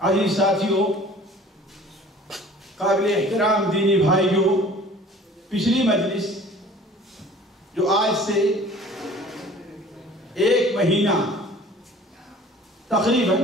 अजी साथियों काबिल एहतराम दीनी भाइयों, पिछली मजलिस जो आज से एक महीना, तकरीबन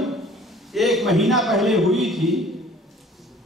एक महीना पहले हुई थी,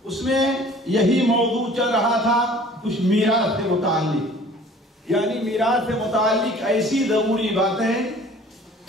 उसमें यही मौजू चल रहा था कुछ मीरात से मुतालिक यानी मीरात से मुतालिक ऐसी ज़रूरी बातें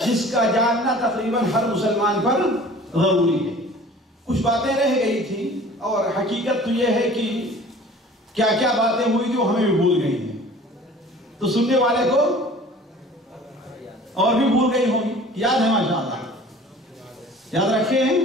जिसका जानना तकरीबन हर मुसलमान पर ज़रूरी है। कुछ बातें रह गई थी और हकीकत तो यह है कि क्या क्या बातें हुई जो हमें भी भूल गई हैं। तो सुनने वाले को और भी भूल गई होंगी। याद है माशाल्लाह? याद रखे हैं?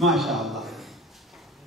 माशाल्लाह।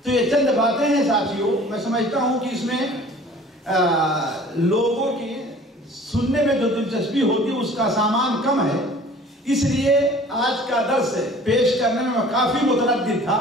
तो ये चंद बातें हैं साथियों। मैं समझता हूँ कि इसमें आ, लोगों की सुनने में जो दिलचस्पी होती है उसका सामान कम है। इसलिए आज का दर्स पेश करने में काफ़ी मुतरद था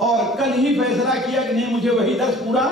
और कल ही फैसला किया कि नहीं, मुझे वही दर्स पूरा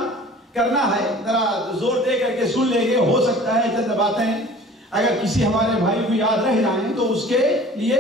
करना है। जरा ज़ोर दे करके सुन लेंगे, हो सकता है चंद बातें अगर किसी हमारे भाई को याद रह जाए तो उसके लिए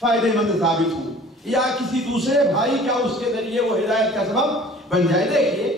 फ़ायदेमंद साबित हो। या किसी दूसरे भाई का उसके ज़रिए वो हिदायत का सबब बन जाए। देखिए,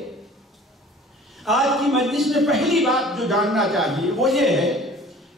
आज की मजलिस में पहली बात जो जानना चाहिए वो ये है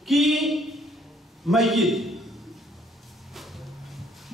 कि मैयत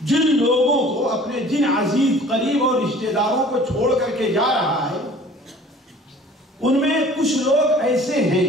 जिन लोगों को अपने जिन अज़ीज़, करीब और रिश्तेदारों को छोड़ करके जा रहा है, उनमें कुछ लोग ऐसे हैं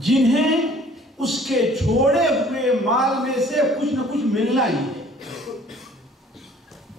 जिन्हें उसके छोड़े हुए माल में से कुछ न कुछ मिलना ही है।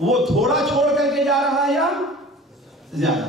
वो थोड़ा छोड़ करके जा रहा है या ज़्यादा?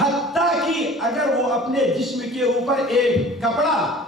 हत्ता कि अगर वो अपने जिस्म के ऊपर एक कपड़ा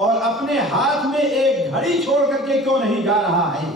और अपने हाथ में एक घड़ी छोड़ करके क्यों नहीं जा रहा है?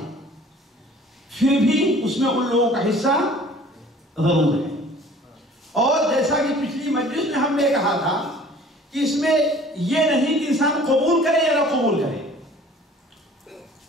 फिर भी उसमें उन लोगों का हिस्सा ज़रूर है। और जैसा कि पिछली मजलिस में हमने कहा था कि इसमें यह नहीं कि इंसान कबूल करे या ना कबूल करे।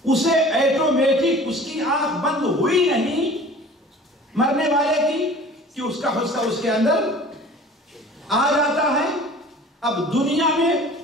उसे ऑटोमेटिक उसकी आँख बंद हुई नहीं मरने वाले की कि उसका हिस्सा उसके अंदर आ जाता है। अब दुनिया में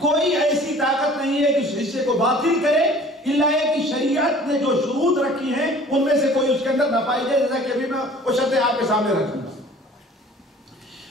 कोई ऐसी ताकत नहीं है कि उस हिस्से को बातिल करे। इल्ला है कि शरीयत ने जो शुरूत रखी है, उनमें से कोई उसके अंदर न पाई जाए, जैसा कि अभी मैं वो शर्तें आपके सामने रखूँगा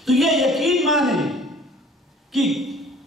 तो ये यकीन माने कि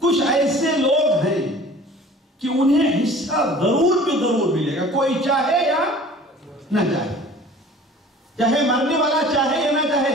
कुछ ऐसे लोग हैं कि उन्हें हिस्सा ज़रूर भी ज़रूर मिलेगा। कोई चाहे या ना चाहे। चाहे मरने वाला चाहे या ना चाहे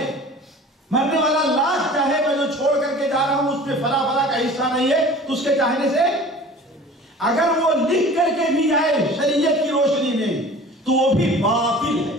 मरने वाला लाख चाहे मैं जो छोड़ करके जा रहा हूँ उसमें फला फला का हिस्सा नहीं है तो उसके चाहने से अगर वो लिख करके भी जाए शरीयत की रोशनी में तो वो भी बातिल है।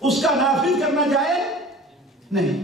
उसका नाफिज करना जाए नहीं।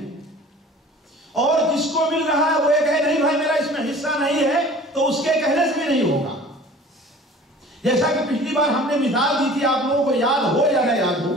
और जिसको मिल रहा है, वो ये कहे, नहीं भाई, मेरा इसमें हिस्सा नहीं है तो उसके कहने से भी नहीं होगा। जैसा कि पिछली बार हमने मिसाल दी थी, आप लोगों को याद हो या ना याद हो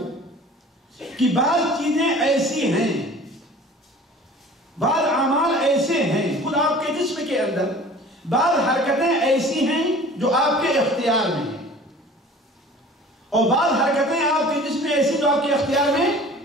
कि बाद चीज़ें ऐसी हैं। बाद अमाल ऐसे हैं, खुद आपके जिस्म के अंदर। बाद हरकतें ऐसी हैं जो आपके इख्तियार में हैं। और बाद हरकतें आपके जिस्म ऐसी जो आपके इख्तियार में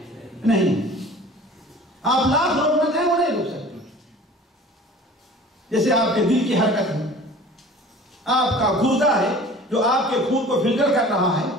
नहीं। आप लाख रोकना चाहें वो नहीं रोक सकते। जैसे आपके दिल की हरकत है। आपका गुर्दा है जो आपके खून को फ़िल्टर कर रहा है।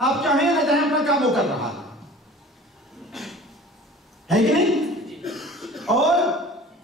आप चाहें ना चाहें, अपना काम वो कर रहा है। है कि नहीं? और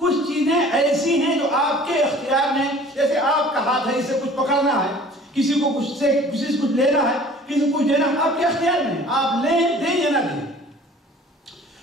कुछ चीज़ें ऐसी हैं जो आपके अख्तियार में जैसे आपका हाथ है, इसे कुछ पकड़ना है, किसी को कुछ से, किसी से कुछ लेना है, किसी को कुछ देना है, आपके इख्तियार में आप लें, दें या ना दें?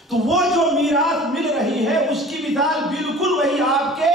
तो वो जो मीरात मिल रही है, उसकी मिसाल बिल्कुल वही आपके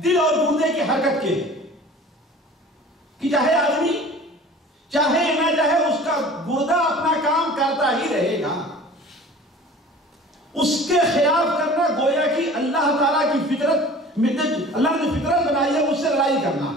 दिल और गुर्दे की हरकत के कि चाहे आदमी, चाहे ना चाहे उसका गुर्दा अपना काम करता ही रहेगा। उसके खिलाफ करना गोया कि अल्लाह ताला की फितरत अल्लाह ने फितरत बनाई है, उससे लड़ाई करना।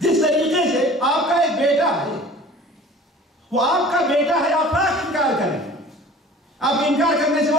जिस तरीके से आपका एक बेटा है, वो आपका बेटा है, आप लाख इनकार करें। आप इनकार करने से वो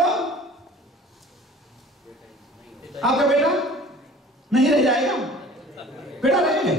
आपका बेटा नहीं रह जाएगा? बेटा रहेगा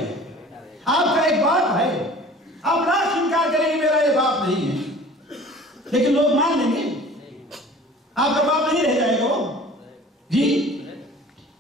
आपका एक बाप है, आप लाख इनकार करेंगे मेरा ये बाप नहीं है। लेकिन लोग मान लेंगे आपका बाप नहीं रह जाएगा वो। जी?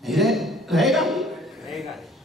नहीं रह? रहेगा?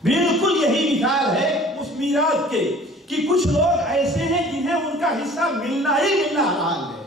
बिल्कुल यही मिसाल है उस मीरात के कि कुछ लोग ऐसे हैं जिन्हें उनका हिस्सा मिलना ही मिलना हराम है।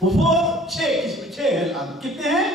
वो छह किस्म छह है कितने हैं?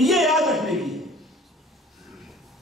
ये याद रखने की।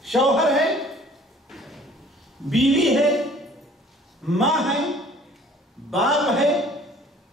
शौहर है बीवी है माँ है बाप है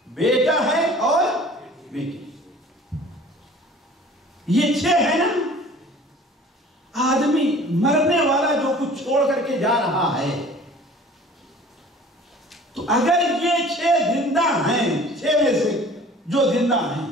बेटा है और बेटी ये छह है ना आदमी मरने वाला जो कुछ छोड़ करके जा रहा है तो अगर ये छह ज़िंदा हैं छह में से जो ज़िंदा हैं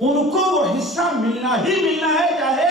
उनको वो हिस्सा मिलना ही मिलना है, चाहे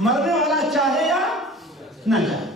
मरने वाला चाहे या ना चाहे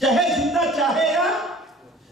चाहे ज़िंदा चाहे या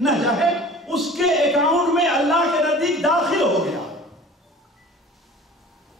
ना चाहे उसके अकाउंट में अल्लाह के नज़दीक दाखिल हो गया।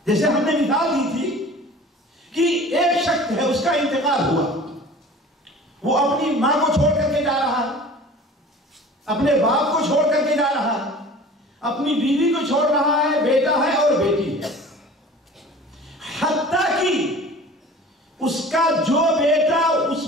जैसे हमने मिसाल दी थी कि एक शख्स है, उसका इंतकाल हुआ। वो अपनी माँ को छोड़ करके जा रहा है, अपने बाप को छोड़ करके जा रहा है, अपनी बीवी को छोड़ रहा है बेटा है और बेटी है हत्या की उसका जो बेटा उस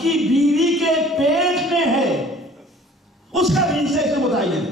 की बीवी के पेट में है उसका भी हिस्से से मुतयन है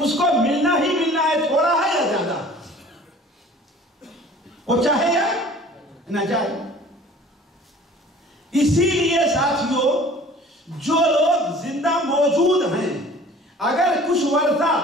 उसको मिलना ही मिलना है थोड़ा है या ज़्यादा वो चाहे या ना चाहे इसीलिए साथियों जो लोग ज़िंदा मौजूद हैं अगर कुछ वर्षा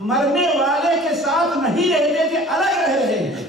मरने वाले के साथ नहीं रहते थे अलग रह रहे हैं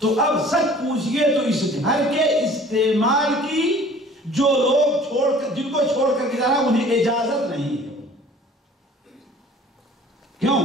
तो अब सच पूछिए तो इस घर के इस्तेमाल की जो लोग छोड़कर जिनको छोड़कर के जा रहा उन्हें इजाज़त नहीं है क्यों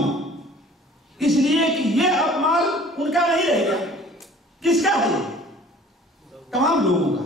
इसलिए कि ये अब माल उनका नहीं रहेगा किसका है ये? तमाम लोगों का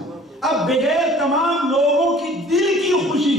अब बगैर तमाम लोगों की दिल की खुशी।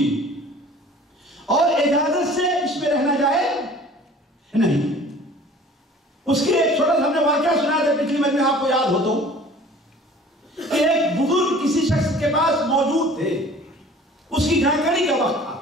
और इजाज़त से इसमें रहना जाए? नहीं। उसकी एक छोटा सा हमने वाक्य सुना था, पिछली महीने आपको याद हो तो कि एक बुज़ुर्ग किसी शख्स के पास मौजूद थे। उसकी जानकारी का वक्त था।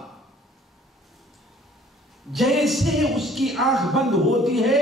जैसे उसकी आँख बंद होती है,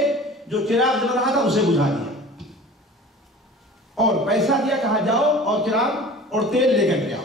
जो चिराग जल रहा था, उसे बुझा दिया। और पैसा दिया, कहा जाओ, और चिराग और तेल लेकर के आओ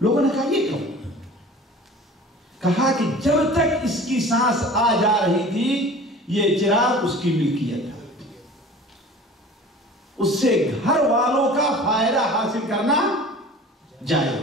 लोगों ने कहा, ये क्यों? कहा कि जब तक इसकी सांस आ जा रही थी, ये चिराग उसकी मिल्कियत है। उससे घर वालों का फ़ायदा हासिल करना जाए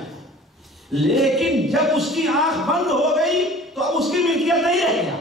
लेकिन जब उसकी आँख बंद हो गई तो अब उसकी मिल्कियत नहीं रहेगा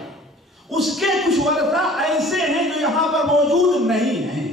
उसके कुछ वर्षा ऐसे हैं जो यहाँ पर मौजूद नहीं हैं।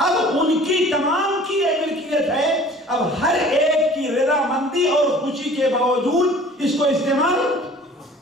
अब उनकी तमाम की यह है अब हर एक की रजामंदी और खुशी के बावजूद इसको इस्तेमाल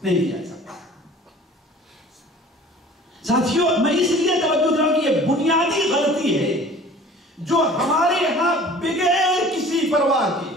नहीं किया सकता। साथियों, मैं इसलिए तवज्जो दे रहा हूँ कि यह बुनियादी गलती है जो हमारे यहाँ बगैर किसी परवाह के,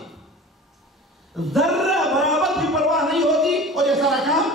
जर्रा बराबर भी परवाह नहीं होती और ये सारा काम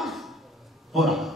हो रहा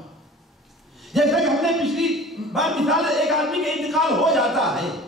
जैसे कि हमने पिछली बार मिसाल एक आदमी का इंतकाल हो जाता है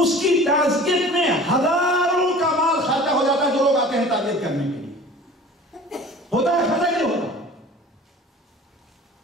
उसकी ताजियत में हज़ारों का माल खाता हो जाता है जो लोग आते हैं ताजियत करने के लिए। होता है खर्चा नहीं होता?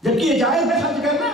जबकि ये जायज़ है खर्च करना।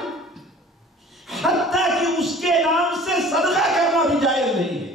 हत्या कि उसके नाम से सदका करना भी जायज़ नहीं है।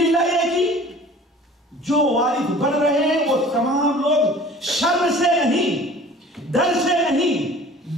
इल्ला ये कि जो वारिस बन रहे हैं, वो तमाम लोग शर्म से नहीं, डर से नहीं,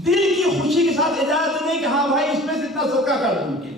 दिल की खुशी के साथ इजाज़त नहीं कि हाँ भाई, इसमें से इतना सदका कर दूँ उनके लिए।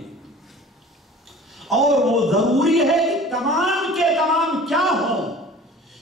और वो ज़रूरी है कि तमाम के तमाम क्या हो,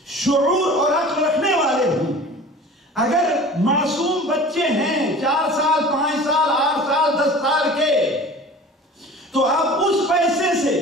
शुरूर और अक्ल रखने वाले हों। अगर मासूम बच्चे हैं, चार साल, पाँच साल, आठ साल, दस साल के तो आप उस पैसे से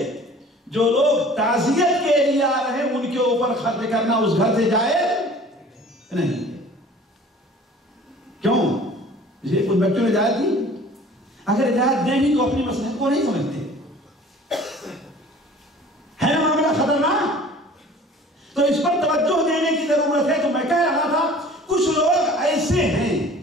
जो लोग ताजियत के लिए आ रहे हैं, उनके ऊपर खर्च करना उस घर से जाए नहीं। क्यों? कुछ बच्चों ने इजाज़त दी अगर इजाज़त दें भी तो अपनी मसले को नहीं समझते। है मामला खतरनाक। तो इस पर तवज्जो देने की ज़रूरत है तो मैं कह रहा था, कुछ लोग ऐसे हैं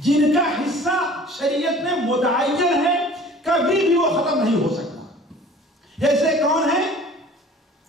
जिनका हिस्सा शरीयत में मुतयन है, कभी भी वो खत्म नहीं हो सकता। जैसे कौन है?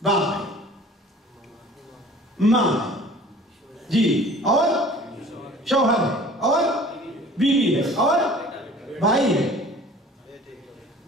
बाप है। माँ है। जी। और? शौहर है। और? बीवी है। और? भाई है।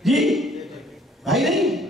जी? भाई नहीं?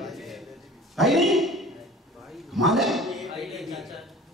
भाई नहीं हमारे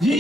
जी।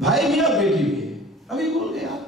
भाई भी और बेटी भी है। अभी बोल गए आप।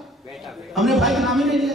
हमने भाई का नाम ही नहीं लिया।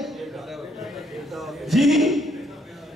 जी।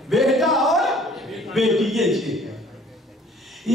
बेटा और बेटी ये छे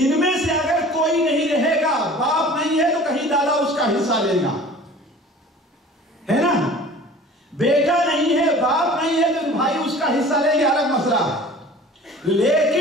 इनमें से अगर कोई नहीं रहेगा, बाप नहीं है तो कहीं दादा उसका हिस्सा लेगा। है ना? बेटा नहीं है, बाप नहीं है तो भाई उसका हिस्सा लेंगे, अलग मसला। है लेकिन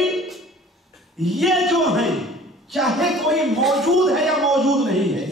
ये जो हैं, चाहे कोई मौजूद है या मौजूद नहीं है,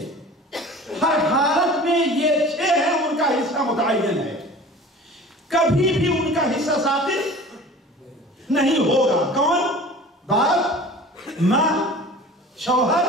हर हालत में ये छह है, उनका हिस्सा मुतयन है। कभी भी उनका हिस्सा साबित नहीं होगा। कौन? बाप, माँ, शौहर,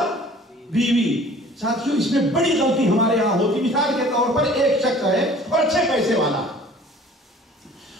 बीवी। साथियों, इसमें बड़ी गलती हमारे यहाँ होती। मिसाल के तौर पर एक शख्स है और अच्छे पैसे वाला।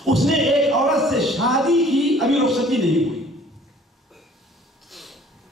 उसने एक औरत से शादी की, अभी रुखसती नहीं हुई।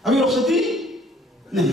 अभी रुखसती नहीं।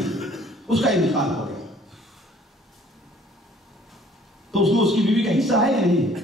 उसका इंतकाल हो गया। तो उसमें उसकी बीवी का हिस्सा है या नहीं?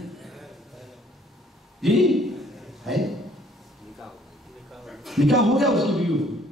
जी? है। निकाह हो गया उसकी बीवी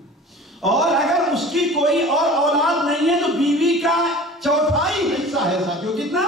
और अगर उसकी कोई और औलाद नहीं है तो बीवी का चौथाई हिस्सा है साथियों। कितना?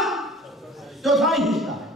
चौथाई हिस्सा है।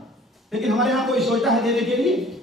लेकिन हमारे यहाँ कोई सोचता है देने के लिए?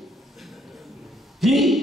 जी?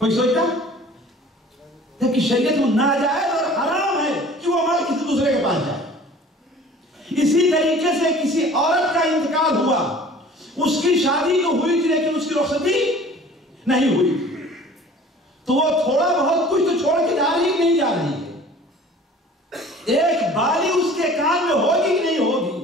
कोई सोचता? जबकि शरीयत में नाजायज और हराम है कि वो हमारे किसी दूसरे के पास जाए। इसी तरीके से किसी औरत का इंतकाल हुआ। उसकी शादी तो हुई थी, लेकिन उसकी रुखसती नहीं हुई। तो वो थोड़ा बहुत कुछ तो छोड़ के जा रही नहीं जा रही एक बाली उसके कान में होगी कि नहीं होगी?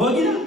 होगी ना?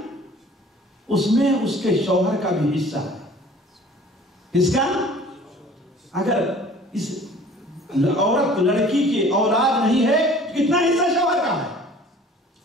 उसमें उसके शौहर का भी हिस्सा है। इसका अगर इस औरत, लड़की के औलाद नहीं है, कितना हिस्सा शौहर का है?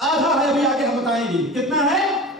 आधा है अभी आगे हम बताएँगे। कितना है?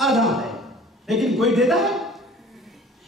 आधा है। लेकिन कोई देता है?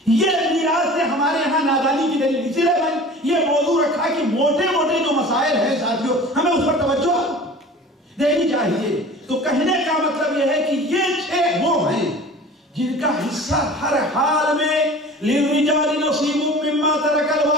ये मीराज से हमारे यहाँ नादानी की दलील इसीलिए मैं ये मौजू रखा कि मोटे मोटे जो मसाइल हैं साथियों, हमें उस पर तवज्जो देनी चाहिए। तो कहने का मतलब यह है कि ये छह वो हैं जिनका हिस्सा हर हाल में लिरिजाली नसीबुम मिम्मा तरकल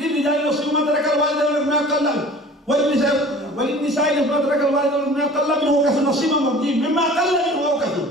लिरिजाली नसीबुम मिम्मा तरकल वालिदानी मिम्मा कल्ल वलिनिसाई वलिनिसाई मिम्मा तरकल वालिदानी मिम्मा कल्ल मिनहु औ कतु नसीबुम मबदी मिम्मा कल्ल मिनहु औ कतु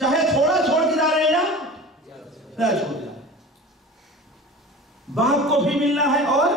चाहे थोड़ा छोड़ के जा रहे हैं या ना छोड़ बाप को भी मिलना है और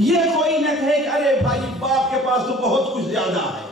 ये कोई न कहे कि अरे भाई बाप के पास तो बहुत कुछ ज़्यादा है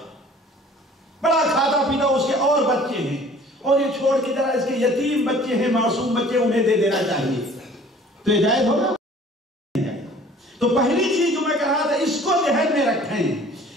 बड़ा खाता पीता उसके और बच्चे हैं और ये छोड़ के जरा इसके यतीम बच्चे हैं मासूम बच्चे उन्हें दे देना चाहिए तो ये जायज़ होगा तो पहली चीज़ जो मैं कह रहा था, इसको जहन में रखें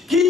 कि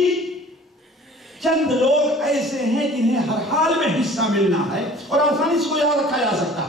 चंद लोग ऐसे हैं जिन्हें हर हाल में हिस्सा मिलना है और आसानी से याद रखा जा सकता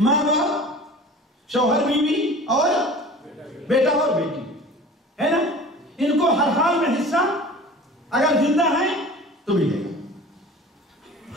माँ बाप, शौहर बीवी और बेटा और बेटी, है ना? इनको हर हाल में हिस्सा अगर ज़िंदा है तो मिलेगा।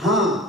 हाँ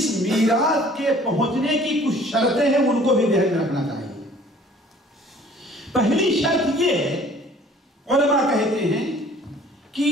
इस मीरात के पहुँचने की कुछ शर्तें हैं, उनको भी ध्यान में रखना चाहिए। पहली शर्त यह है, उलमा कहते हैं कि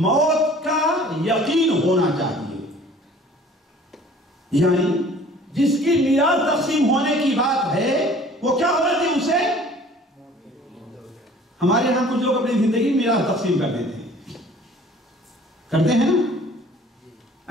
मौत का यकीन होना चाहिए। यानी जिसकी मीरात तकसीम होने की बात है, वो क्या होना चाहिए उसे? हमारे यहाँ कुछ लोग अपनी ज़िंदगी मीरात तकसीम कर देते हैं। करते हैं ना?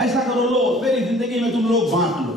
ऐसा करो, लो, मेरी ज़िंदगी में तुम लोग बांट लो।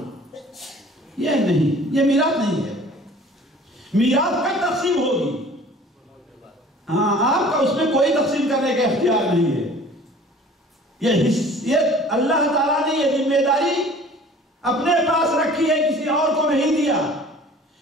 ये नहीं, ये मीरात नहीं है। मीरात कब तकसीम होगी। हाँ आपका उसमें कोई तकसीम करने का इख्तियार नहीं है। ये ये अल्लाह ताला ने ये ज़िम्मेदारी अपने पास रखी है, किसी और को नहीं दिया,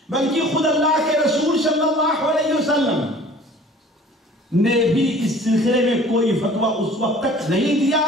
बल्कि खुद अल्लाह के रसूल सल्लल्लाहु अलैहि वसल्लम ने भी इस सिलसिले में कोई फतवा उस वक्त तक नहीं दिया।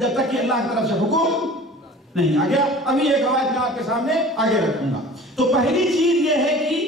जब तक कि अल्लाह की तरफ़ से हुक्म नहीं आ गया अभी एक रवायत मैं आपके सामने आगे रखूँगा। तो पहली चीज़ यह है कि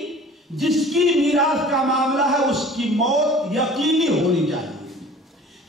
जिसकी मीरास का मामला है, उसकी मौत यकीनी होनी चाहिए।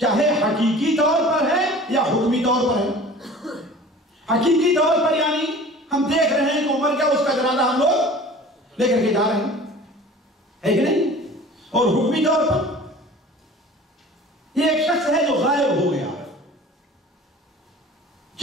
चाहे हकीकी तौर पर है या हुक्मी तौर पर है। हकीकी तौर पर यानी हम देख रहे हैं कि उम्र क्या, उसका जनाजा हम लोग लेकर के जा रहे हैं। है कि नहीं? और हुक्मी तौर पर। ये एक शख्स है जो गायब हो गया।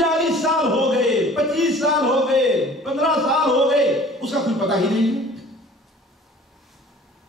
चालीस साल हो गए, पच्चीस साल हो गए, पंद्रह साल हो गए, उसका कुछ पता ही नहीं।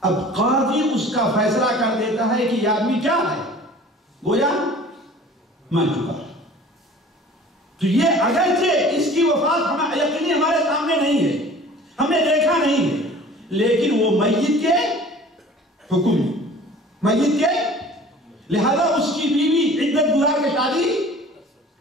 अब काजी उसका फैसला कर देता है कि आदमी क्या है? गोया मर चुका तो ये अगरचे इसकी वफात हमें यकीनी हमारे सामने नहीं है, हमने देखा नहीं है। लेकिन वो मैयत के हुक्म मैयत के, लिहाजा उसकी बीवी इद्दत गुजार के शादी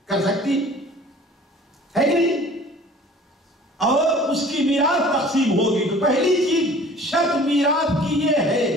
कर सकती है कि नहीं? और उसकी मीरात तकसीम होगी तो पहली चीज़ शर्त मीरात की ये है।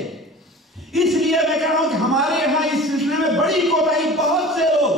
इसलिए मैं कह रहा हूँ कि हमारे यहाँ इस सिलसिले में बड़ी कोताही, बहुत से लोग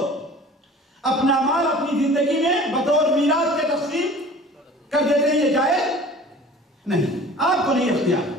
अपना माल अपनी ज़िंदगी में बतौर मीरात के तकसीम कर देते हैं, ये जाए नहीं। आपको नहीं अख्तियार।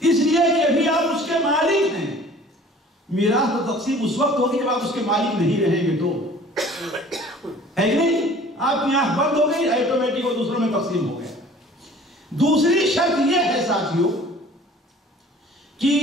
इसलिए कि अभी आप उसके मालिक हैं। मीरात तो तकसीम उस वक्त होगी जब आप उसके मालिक नहीं रहेंगे तो। है नहीं? आपकी आँख बंद हो गई ऑटोमेटिक और दूसरों में तकसीम हो गया। दूसरी शर्त यह है साथियों कि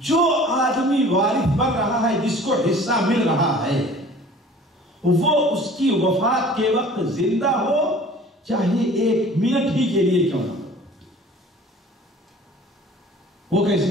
जो आदमी वारिस बन रहा है, जिसको हिस्सा मिल रहा है, वो उसकी वफात के वक्त ज़िंदा हो, चाहे एक मिनट ही के लिए क्यों ना वो कैसे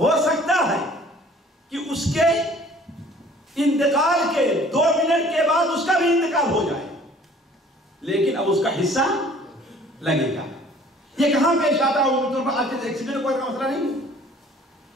हो सकता है कि उसके इंतकाल के दो मिनट के बाद उसका भी इंतकाल हो जाए। लेकिन अब उसका हिस्सा लगेगा। ये कहाँ पेश आता है? तौर पर आज एक्सीडेंट कोई का मसला नहीं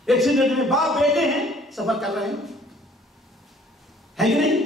एक्सीडेंट में बाप बेटे हैं, सफ़र कर रहे हैं। है कि नहीं?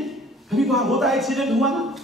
कभी बार होता है एक्सीडेंट हुआ ना?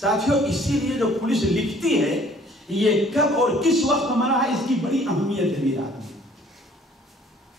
साथियों, इसीलिए जो पुलिस लिखती है, ये कब और किस वक्त मना है, इसकी बड़ी अहमियत है मेरा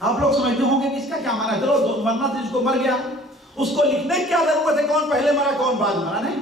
आप लोग समझते होंगे कि इसका क्या माना चलो मरना तो जिसको मर गया। उसको लिखने की क्या ज़रूरत है? कौन पहले मरा, कौन बाद मरा? नहीं।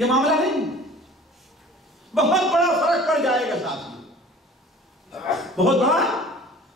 ये मामला नहीं। बहुत बड़ा फ़र्क पड़ जाएगा साथ में। बहुत बड़ा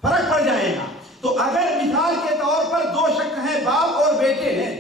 फ़र्क पड़ जाएगा। तो अगर मिसाल के तौर पर दो शख्स हैं, बाप और बेटे हैं,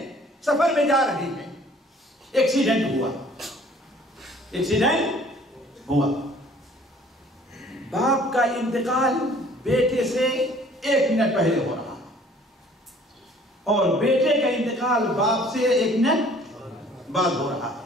सफ़र में जा रहे हैं, एक्सीडेंट हुआ। एक्सीडेंट हुआ। बाप का इंतकाल बेटे से एक मिनट पहले हो रहा। और बेटे का इंतकाल बाप से एक मिनट बाद हो रहा है।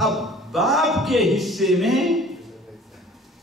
अब बाप के हिस्से में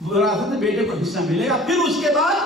विरासत बेटे को हिस्सा मिलेगा, फिर उसके बाद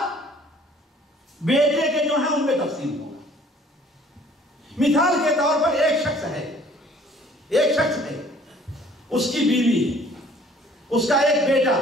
बेटे के जो है उनमें तकसीम होगा। मिसाल के तौर पर एक शख्स है, एक शख्स है, उसकी बीवी है, उसका एक बेटा,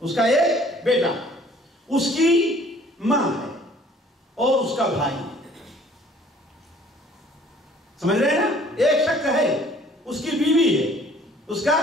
उसका एक बेटा, उसकी माँ है और उसका भाई। समझ रहे हैं ना? एक शख्स है, उसकी बीवी है, उसका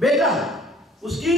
बेटा है, उसकी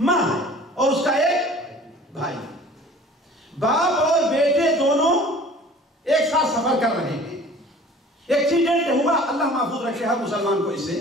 माँ है और उसका एक भाई है। बाप और बेटे दोनों एक साथ सफ़र कर रहे हैं। एक्सीडेंट हुआ, अल्लाह महफूज रखे हर मुसलमान को इससे।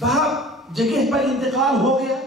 बाप जगह पर इंतकाल हो गया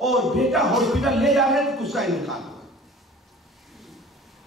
और बेटा हॉस्पिटल ले जा रहे तो उसका इंतकाल हुआ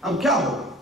अब क्या होगा?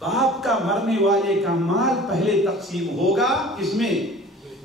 बाप का मरने वाले का माल पहले तकसीम होगा किसमें?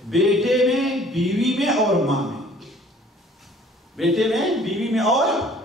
बेटे में, बीवी में और माँ में। बेटे में, बीवी में और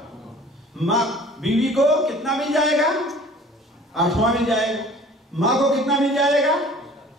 माँ। बीवी को कितना मिल जाएगा? आठवां मिल जाएगा। माँ को कितना मिल जाएगा?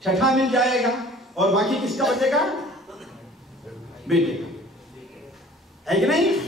छठा मिल जाएगा। और बाकी किसका बचेगा? बेटे का। है कि नहीं?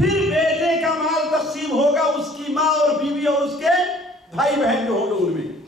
फिर बेटे का माल तकसीम होगा उसकी माँ और बीवी और उसके भाई बहन जो होंगे उनमें।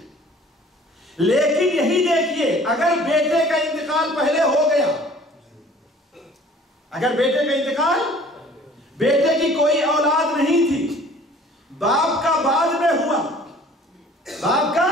लेकिन यही देखिए, अगर बेटे का इंतकाल पहले हो गया, अगर बेटे का इंतकाल, बेटे की कोई औलाद नहीं थी, बाप का बाद में हुआ, बाप का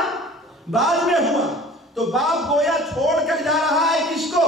बाद में हुआ तो बाप गोया छोड़कर जा रहा है किसको?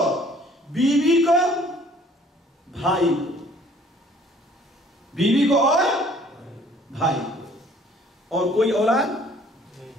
बीवी को, भाई बीवी को और भाई और कोई औलाद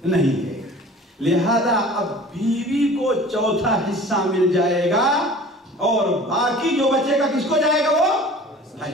नहीं है। लिहाजा अब बीवी को चौथा हिस्सा मिल जाएगा और बाकी जो बचेगा किसको जाएगा वो? भाई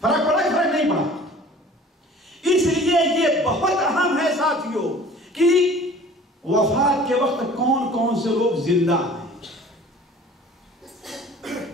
फ़र्क पड़ा फ़र्क नहीं पड़ा? इसलिए ये बहुत अहम है साथियों कि वफात के वक्त कौन कौन से लोग ज़िंदा हैं?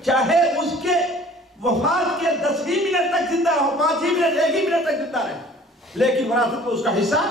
चाहे वफात के दस ही मिनट तक ज़िंदा हो पाँच ही मिनट, एक ही मिनट तक ज़िंदा रहे। लेकिन वरासत को उसका हिस्सा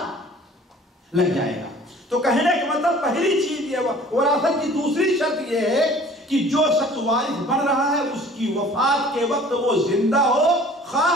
लग जाएगा। तो कहने का मतलब पहली चीज़ ये वरासत की दूसरी शर्त ये है कि जो शख्स वारिस बन रहा है, उसकी वफात के वक्त वो ज़िंदा हो, खा,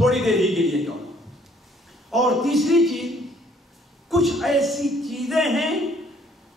थोड़ी देर ही के लिए क्यों? और तीसरी चीज़, कुछ ऐसी चीज़ें हैं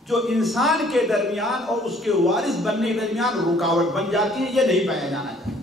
जो इंसान के दरमियान और उसके वारिस बनने के दरमियान रुकावट बन जाती है यह नहीं पाया जाना चाहिए।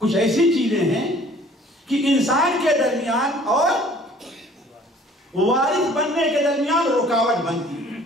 कुछ ऐसी चीज़ें हैं कि इंसान के दरमियान और वारिस बनने के दरमियान रुकावट बनती है।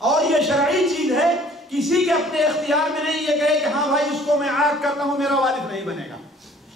और यह शराई चीज़ है, किसी के अपने इख्तियार में नहीं ये कहे कि हाँ भाई, इसको मैं आग करता हूँ, मेरा वारिस नहीं बनेगा।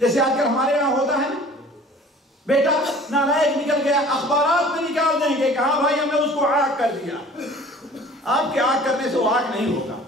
जैसे आजकल हमारे यहाँ होता है बेटा नालायक निकल गया अखबार में निकाल देंगे। कि हाँ भाई, हमने उसको आग कर दिया। आपके आग करने से वो आग नहीं होगा।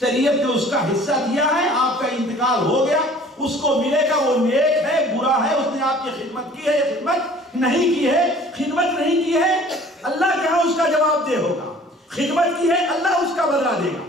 शरीयत ने उसका हिस्सा दिया है, आपका इंतकाल हो गया। उसको मिलेगा, वो नेक है, बुरा है, उसने आपकी खिदमत की है खिदमत नहीं की है, खिदमत नहीं की है, अल्लाह के यहाँ उसका जवाब दे होगा। खिदमत की है, अल्लाह उसका बदला देगा।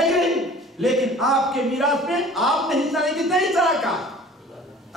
है कि नहीं? लेकिन आपके मीरास में आपने हिस्सा नहीं कितना हिस्सा रखा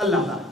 अल्लाह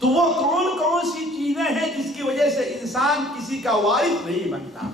तो वो कौन कौन सी चीज़ें हैं जिसकी वजह से इंसान किसी का वारिस नहीं बनता?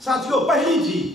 साथियों, पहली चीज़,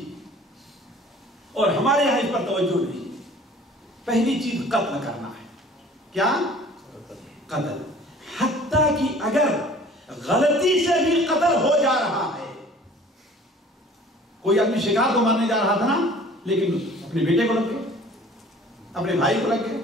और हमारे यहाँ इस पर तवज्जो नहीं, पहली चीज़ कत्ल करना है। क्या? कत्ल। हत्ता कि अगर गलती से भी कत्ल हो जा रहा है, कोई आदमी शिकार को मारने जा रहा था ना, लेकिन अपने बेटे को लग गए अपने भाई को लग गए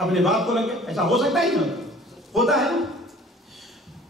अपने बाप को लग गए ऐसा हो सकता है ना होता है ना?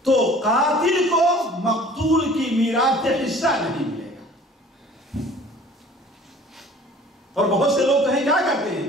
तो कातिल को मकतूल की मीरात से हिस्सा नहीं मिलेगा। और बहुत से लोग तो हैं क्या करते हैं?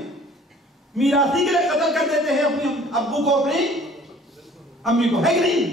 मीराती के लिए कत्ल कर देते हैं अपने अब्बू को, अपनी अम्मी को, है कि नहीं?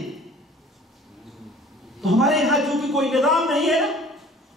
तो हमारे यहाँ चूँकि कोई निज़ाम नहीं है,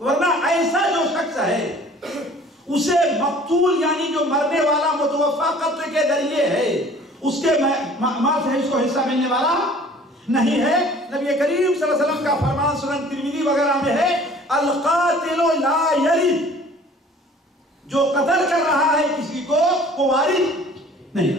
वरना ऐसा जो शख्स है, उसे मकतूल यानी जो मरने वाला मुतवफा कत्ल के ज़रिए है उसके माँ से इसको हिस्सा मिलने वाला नहीं है। नबी करीम वसल्लम का फरमान, सुनन तिरमिजी वगैरह में है अल कातिल ला यरिद। जो कत्ल कर रहा है किसी को, वो वारिद नहीं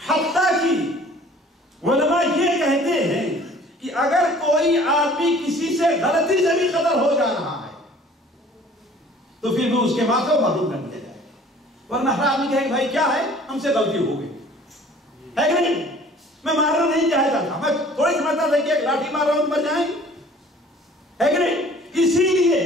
हत्ता की उलमा ये कहते हैं कि अगर कोई आदमी किसी से गलती से भी कत्ल हो जा रहा है तो फिर भी उसके माँ को महरूम कर दिया जाए वरना हर आदमी कहे भाई, क्या है? हमसे गलती हो गई। है कि नहीं? मैं मारना नहीं चाहता था। मैं थोड़ी समझता था कि एक लाठी मार रहा हूँ मर जाए। है कि नहीं? इसीलिए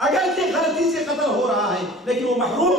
अगर ये गलती से कत्ल हो रहा है, लेकिन वो महरूम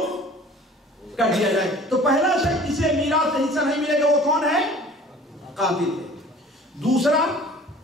कर दिया जाए। तो पहला शख्स जिसे मीरात से हिस्सा नहीं मिलेगा, वो कौन है? कातिल दूसरा,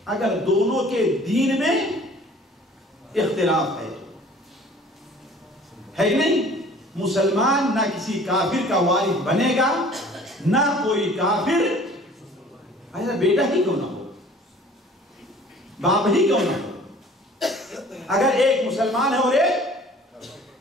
अगर दोनों के दीन में इख्तिलाफ है है नहीं? मुसलमान ना किसी काफिर का वारिस बनेगा ना कोई काफिर। ऐसा बेटा ही क्यों ना हो? बाप ही क्यों ना हो? अगर एक मुसलमान है और एक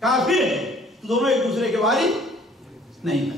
काफिर है तो दोनों एक दूसरे के वारिस नहीं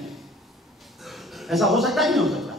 ऐसा हो सकता है नहीं हो सकता?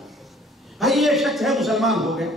भाई एक शख्स है, मुसलमान हो गए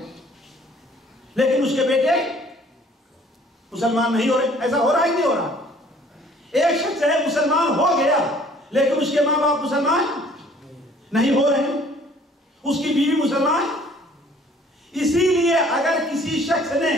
लेकिन उसके बेटे मुसलमान नहीं हो रहे। ऐसा हो रहा है नहीं हो रहा? एक शख्स है, मुसलमान हो गया, लेकिन उसके माँ बाप मुसलमान नहीं हो रहे। उसकी बीवी मुसलमान इसीलिए अगर किसी शख्स ने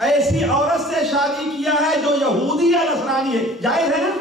ऐसी औरत से शादी किया है जो यहूदी या नसरानी है, जायज़ है ना?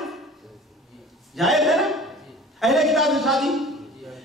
जायज़ है ना? अहले किताब से शादी।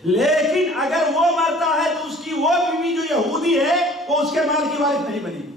लेकिन अगर वो मरता है तो उसकी वो बीवी जो यहूदी है, वो उसके माल की वारिस नहीं बनेगी।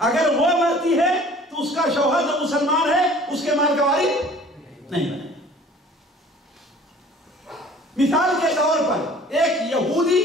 अगर वो मरती है तो उसका शौहर जो मुसलमान है, उसके माल का वारिस नहीं बनेगा। मिसाल के तौर पर एक यहूदी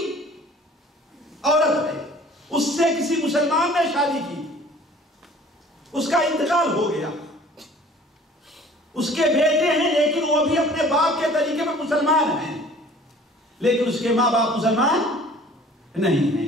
औरत है। उससे किसी मुसलमान ने शादी की। उसका इंतकाल हो गया। उसके बेटे हैं, लेकिन वो भी अपने बाप के तरीके में मुसलमान हैं। लेकिन उसके माँ बाप मुसलमान नहीं है।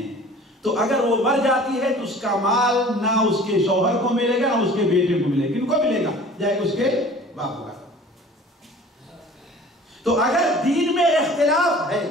तो अगर वो मर जाती है तो उसका माल ना उसके शौहर को मिलेगा, ना उसके बेटे को मिलेगा। किनको मिलेगा? जाएगा उसके बाप का। तो अगर दीन में इख्तिलाफ है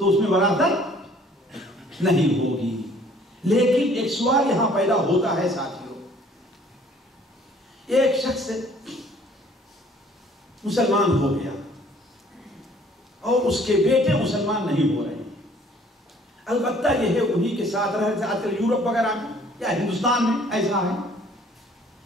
तो उसमें वरासत नहीं होगी। लेकिन एक सवाल यहाँ पैदा होता है साथियों। एक शख्स मुसलमान हो गया और उसके बेटे मुसलमान नहीं हो रहे। अलबत्ता यह है उन्हीं के साथ रह, आजकल यूरोप वगैरह में या हिंदुस्तान में ऐसा है।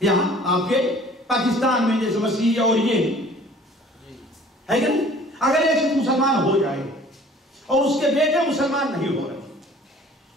यहाँ आपके पाकिस्तान में जैसे मसीह और ये है कि नहीं? अगर एक मुसलमान हो जाए और उसके बेटे मुसलमान नहीं हो रहे,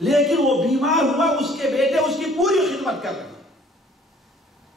लेकिन वो बीमार हुआ, उसके बेटे उसकी पूरी खिदमत कर रहे हैं।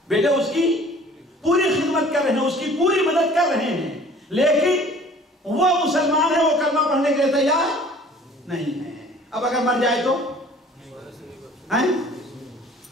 बेटे उसकी पूरी खिदमत कर रहे हैं, उसकी पूरी मदद कर रहे हैं। लेकिन वो मुसलमान है, वो कलमा पढ़ने के लिए तैयार नहीं है। अब अगर मर जाए तो? हैं?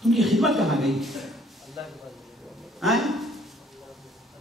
उनकी खिदमत कहाँ गई? हैं?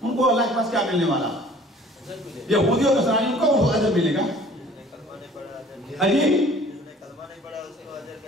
उनको अल्लाह के पास क्या मिलने वाला? यहूदी और नसरानी उनको वो अजर मिलेगा? अजी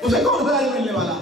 उसे कौन सा अजर मिलने वाला?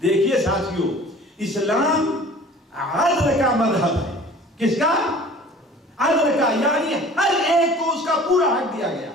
देखिए साथियों, इस्लाम अदल का मज़हब है। किसका? अदल का, यानी हर एक को उसका पूरा हक दिया गया।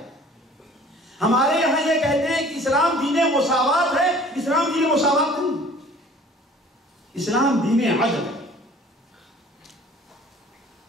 हमारे यहाँ ये कहते हैं कि इस्लाम दीन मुसावात है, इस्लाम दीन मुसावात नहीं। इस्लाम दीन अदल है।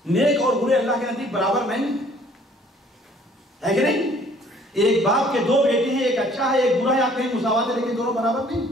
नेक और बुरे अल्लाह के नज़दीक बराबर नहीं। है कि नहीं? एक बाप के दो बेटे हैं, एक अच्छा है, एक बुरा है, आप कहीं मुसावत है लेकिन दोनों बराबर नहीं।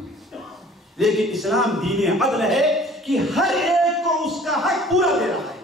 लेकिन इस्लाम दीन अदल है कि हर एक को उसका हक पूरा दे रहा है।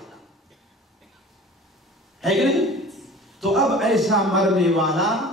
है कि नहीं? तो अब ऐसा मरने वाला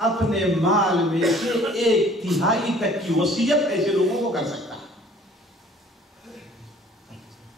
अपने माल में से एक तिहाई तक की वसीयत ऐसे लोगों को कर सकता है।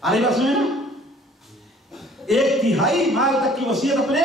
अरे बात सुने ना? एक तिहाई माल तक की वसीयत अपने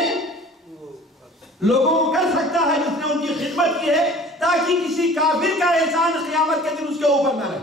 लोगों को कर सकता है, जिसने उनकी खिदमत की है, ताकि किसी काफिर का एहसान क़यामत के दिन उसके ऊपर ना रहे।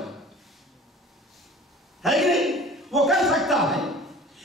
है कि नहीं? वो कर सकता है,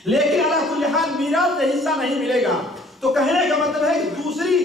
लेकिन अला कुल हाल मीरात से हिस्सा नहीं मिलेगा। तो कहने का मतलब है कि दूसरी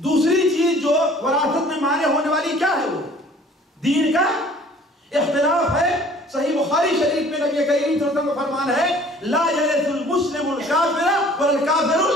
दूसरी चीज़ जो वरासत में माने होने वाली क्या है वो? दीन का इख्तिलाफ है सही बुखारी शरीफ में नबी करीम सल्लल्लाहु का फरमान है, ला काफिरुल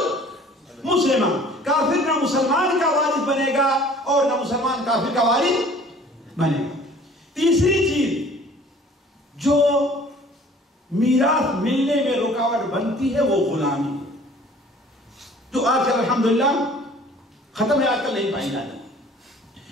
मुस्लिमा। काफिर ना मुसलमान का वारिस बनेगा और ना मुसलमान काफिर का वारिस बनेगा। तीसरी चीज़, जो मीरास मिलने में रुकावट बनती है, वो गुलामी जो आजकल अल्हम्दुलिल्लाह खत्म है आजकल नहीं पाई जाती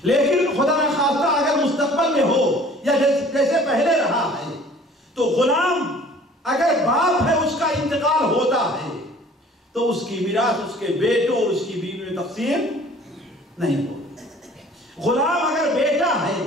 लेकिन खुदा न खास्ता अगर मुस्तबल में हो या जैसे, जैसे पहले रहा है तो गुलाम अगर बाप है उसका इंतकाल होता है तो उसकी विरासत उसके बेटों और उसकी बीवी में तकसीम नहीं होती। गुलाम अगर बेटा है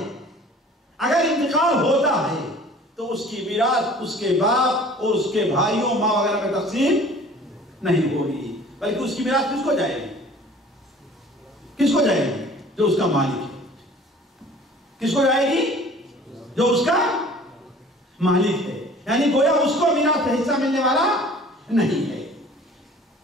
अगर इंतकाल होता है तो उसकी विरासत उसके बाप और उसके भाइयों माँ वगैरह में तकसीम नहीं होगी। बल्कि उसकी विरासत किसको जाएगी? किसको जाएगी? जो उसका मालिक है। किसको जाएगी? जो उसका मालिक है। यानी गोया उसको का हिस्सा मिलने वाला नहीं है।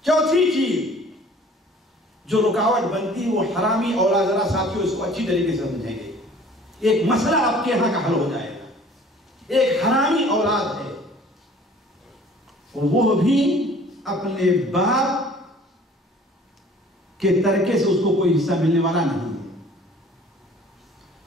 चौथी चीज़, जो रुकावट बनती है, वो हरामी औलाद, जरा साथियों, इसको अच्छी तरीके से समझेंगे। एक मसला आपके यहाँ का हल हो जाएगा। एक हरामी औलाद है। और वो भी अपने बाप के तरके से उसको कोई हिस्सा मिलने वाला नहीं।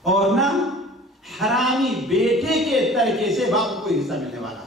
और ना हरामी बेटे के तरीके से बाप को हिस्सा मिलने वाला है।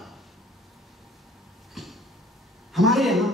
हमारे यहाँ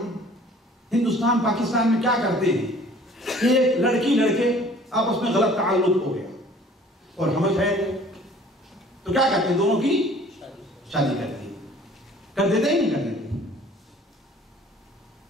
हिंदुस्तान, पाकिस्तान में क्या करते हैं? एक लड़की, लड़के आपस में गलत ताल्लुक हो गया और हम है तो क्या करते हैं दोनों की? शादी करते हैं कर देते ही नहीं कर देते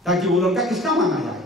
ताकि वो लड़का किसका माना जाए?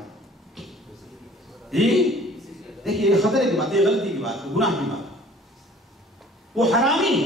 देखिए खतरे की बात है गलती की बात है, गुनाह की बात वो हरामी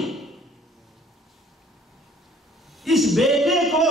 इस बेटे को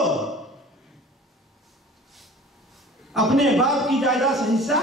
अपने बाप की जायदाद से हिस्सा,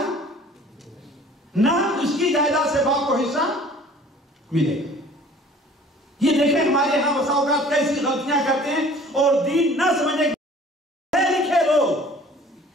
ना उसकी जायदाद से बाप को हिस्सा मिलेगा। ये देखें हमारे यहाँ वसाओकात कैसी गलतियाँ करते हैं और दीन न समझे लिखे लोग।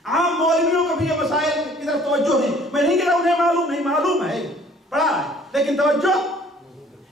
आम मौलवियों को भी ये मसाइल की तरफ़ तवज्जो है। मैं नहीं कह रहा उन्हें मालूम, नहीं मालूम है, पढ़ा है, लेकिन तवज्जो,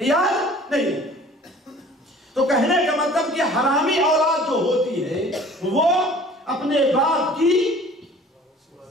याद नहीं। तो कहने का मतलब कि हरामी औलाद जो होती है, वो अपने बाप की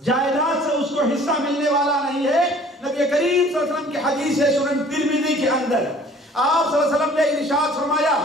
जायदाद से उसको हिस्सा मिलने वाला नहीं है। नबी करीम वसल्लम की हदीस है सुनन तिरमिजी के अंदर। आप वसल्लम ने इरशाद फरमाया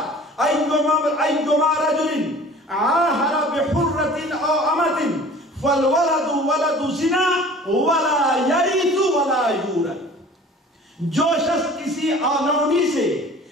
जो शख्स किसी आलौनी से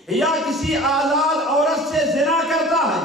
या किसी आज़ाद औरत से जिना करता है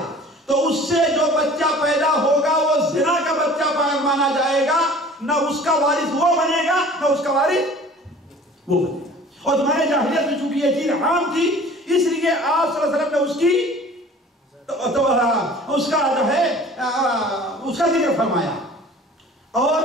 तो उससे जो बच्चा पैदा होगा वो जिना का बच्चा माना जाएगा। न उसका वारिस वो बनेगा न उसका वारिस वो और तुम्हारे जाहिलियत में चूँकि ये चीज़ आम थी इसलिए आप वसल्लम ने उसकी तो, तो उसका जो है उसका ज़िक्र फरमाया। और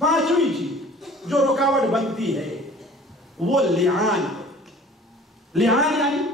पांचवी चीज़ जो रुकावट बनती है वो लिहान लिहान यानी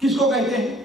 किसको कहते हैं?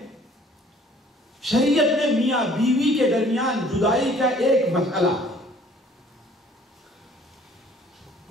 शरीयत में मियाँ बीवी के दरमियान जुदाई का एक मसला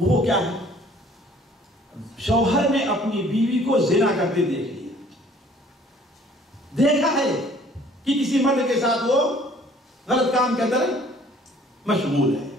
वो क्या है? शौहर ने अपनी बीवी को जिना करते देख लिया। देखा है कि किसी मर्द के साथ वो गलत काम के अंदर मशगूल है।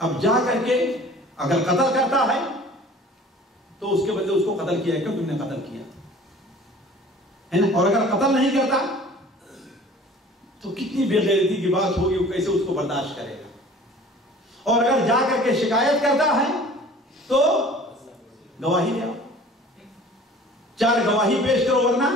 अब जा करके अगर कत्ल करता है तो उसके बदले उसको कत्ल किया है। क्यों तुमने कत्ल किया? है ना और अगर कत्ल नहीं करता तो कितनी बेगैरती की बात होगी, वो कैसे उसको बर्दाश्त करेगा? और अगर जा करके शिकायत करता है तो गवाही ले चार गवाही पेश करो, वरना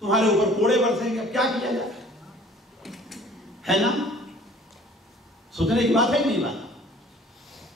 तुम्हारे ऊपर कोड़े बरसेंगे। क्या किया जाए? है ना? सोचने की बात है नहीं बात?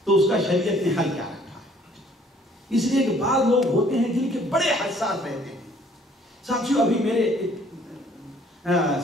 तो उसका शरीयत ने हल क्या। रखा है इसलिए कि बाद लोग होते हैं जिनके बड़े हसास रहते हैं। साथियों अभी मेरे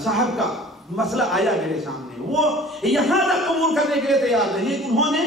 साहब का मसला आया मेरे सामने, वो यहाँ तक कबूल करने के लिए तैयार नहीं उन्होंने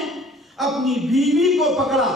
अपनी बीवी को पकड़ा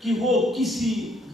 कि वो किसी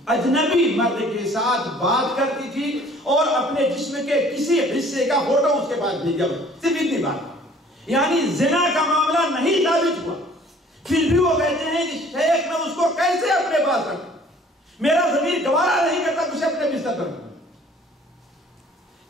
अजनबी मर्द के साथ बात करती थी और अपने जिस्म के किसी हिस्से का फ़ोटो उसके पास भेजा सिर्फ़ इतनी बात। यानी जिना का मामला नहीं साबित हुआ। फिर भी वो कहते हैं कि शेख मैं उसको कैसे अपने पास रखूँ? मेरा ज़मीन गवारा नहीं करता, उसे अपने बिस्तर पर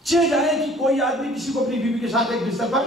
चे जाए कि कोई आदमी किसी को अपनी बीवी के साथ एक बिस्तर पर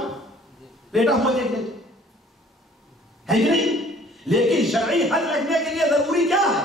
लेटा हुआ देख ले। है कि नहीं? लेकिन शरई हल रखने के लिए ज़रूरी क्या है?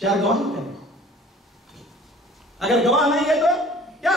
चार गवाह अगर गवाह नहीं है तो क्या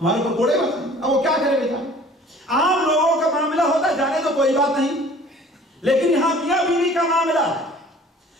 तुम्हारे ऊपर कोड़े बस अब वो क्या करे बेटा? आम लोगों का मामला होता जाने तो कोई बात नहीं। लेकिन यहाँ मियाँ बीवी का मामला है।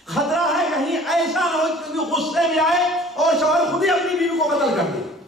खतरा है कहीं ऐसा ना हो कि गुस्से में आए और शौहर खुद ही अपनी बीवी को कत्ल कर दे।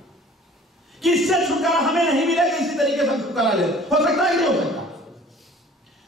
कि इससे छुटकारा हमें नहीं मिलेगा, इसी तरीके से छुटकारा ले हो सकता है कि नहीं हो सकता।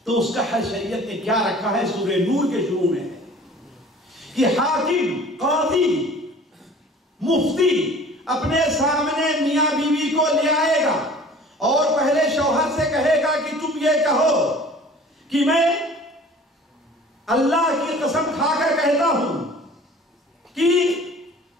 तो उसका हर शरीयत ने क्या रखा है? सूर्य नूर के शुरू में। कि हाकिम, कादी, मुफ्ती अपने सामने मियाँ बीवी को ले आएगा और पहले शौहर से कहेगा कि तुम ये कहो कि मैं अल्लाह की कसम खाकर कहता हूँ कि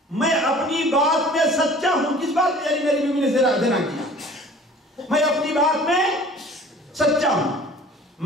मैं अपनी बात में सच्चा हूँ। किस बात में यानी मेरी बीवी ने देना देना किया। मैं अपनी बात में सच्चा हूँ।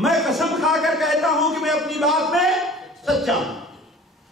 मैं कसम खाकर कहता हूँ कि मैं अपनी बात में सच्चा हूँ।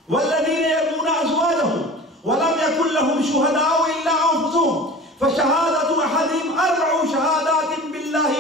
वल्लदीन यरमूना अज़वाजहुम वलम यकुल लहुम इल्ला अनफुसुहुम फशहादतु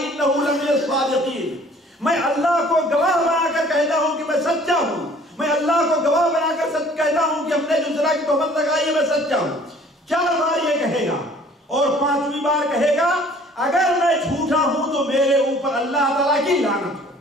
इन्नहु सादिकीन। मैं अल्लाह को गवाह बनाकर कहता हूँ कि मैं सच्चा हूँ। मैं अल्लाह को गवाह बनाकर सच कहता हूँ कि हमने जो जरा की तोहमत लगाई है, मैं सच्चा हूँ। चार बार ये कहेगा? और पांचवी बार कहेगा, अगर मैं झूठा हूँ तो मेरे ऊपर अल्लाह ताला की लानत हो।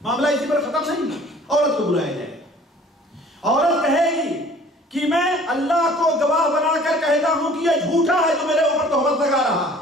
मामला इसी पर खत्म नहीं औरत को बुलाया जाए। औरत कहेगी कि मैं अल्लाह को गवाह बनाकर कहता हूँ कि यह झूठा है जो मेरे ऊपर तोहमत लगा रहा है।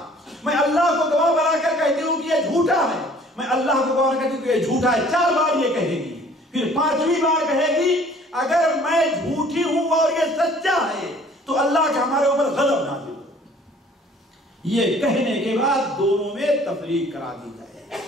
मैं अल्लाह को गवाह बनाकर कहती हूँ कि यह झूठा है। मैं अल्लाह को गवाह कहती हूँ कि झूठा है। चार बार ये कहेगी फिर पांचवी बार कहेगी, अगर मैं झूठी हूँ और ये सच्चा है तो अल्लाह का हमारे ऊपर गजब ना दे। ये कहने के बाद दोनों में तफरीक करा दी जाए।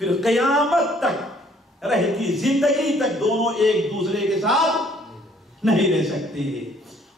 फिर कयामत तक, रहती ज़िंदगी तक दोनों एक दूसरे के साथ नहीं रह सकते।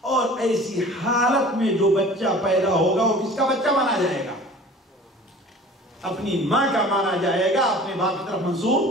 और ऐसी हालत में जो बच्चा पैदा होगा, वो किसका बच्चा माना जाएगा? अपनी माँ का माना जाएगा, अपने बाप की तरफ़ मंसूब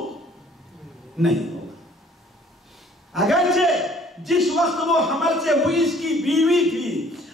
नहीं होगा। अगर अगरचे जिस वक्त वो हमर से हुई इसकी बीवी थी,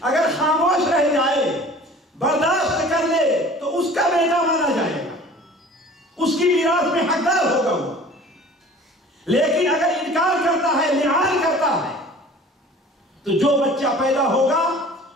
अगर खामोश रह जाए, बर्दाश्त कर ले तो उसका बेटा माना जाएगा। उसकी मीरास में हकदार होगा वो। लेकिन अगर इनकार करता है लिहाज करता है तो जो बच्चा पैदा होगा,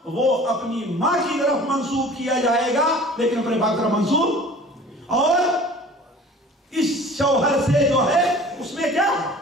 वो अपनी माँ की तरफ़ मंसूब किया जाएगा, लेकिन अपने बाप तरफ़ मंसूब और इस शौहर से जो है, उसमें क्या?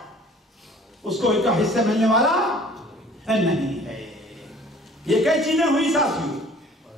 उसको इनका हिस्सा मिलने वाला है नहीं है। ये कई चीज़ें हुई साथियों?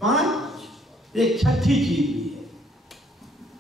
पाँच एक छठी चीज़ भी है।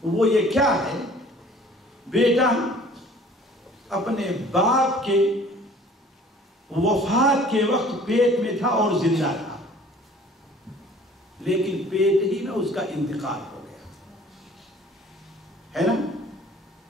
वो ये क्या है? बेटा, अपने बाप के वफात के वक्त पेट में था और ज़िंदा था। लेकिन पेट ही में उसका इंतकाल हो है ना?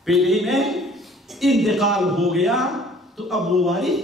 पेट ही में इंतकाल हो गया तो अब वो वारी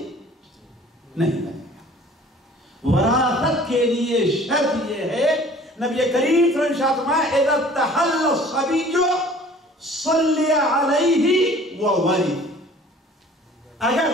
नहीं बनेगा। वरासत के लिए शर्त ये है, नबी करीम वरी। अगर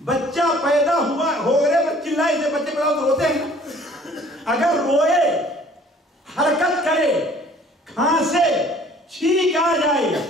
बच्चा पैदा हुआ, हो गए चिल्लाए से बच्चे पैदा तो रोते हैं अगर रोए, हरकत करे, खांसे छींक आ जाए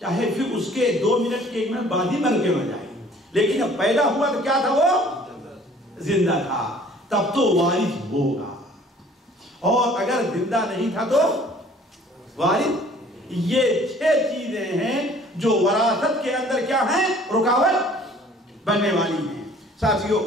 चाहे फिर उसके दो मिनट के एक मिनट बाद ही मर के मर जाए लेकिन अब पैदा हुआ तो क्या था वो? ज़िंदा था। तब तो वारिस होगा। और अगर ज़िंदा नहीं था तो? वारिस? ये छह चीज़ें हैं जो वरासत के अंदर क्या है? रुकावट बनने वाली है। साथियों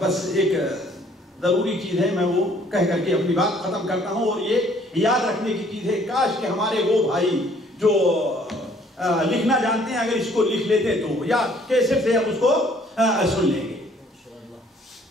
बस एक ज़रूरी चीज़ है, मैं वो कह करके अपनी बात खत्म करता हूँ। और ये याद रखने की चीज़ है, काश कि हमारे वो भाई जो लिखना जानते हैं, अगर इसको लिख लेते तो। या कैसे से हम उसको सुन लेंगे।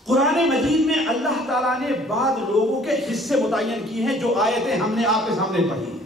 कुरान मजीद में अल्लाह ताला ने बाद लोगों के हिस्से मुतयन किए हैं, जो आयतें हमने आपके सामने पढ़ी हैं।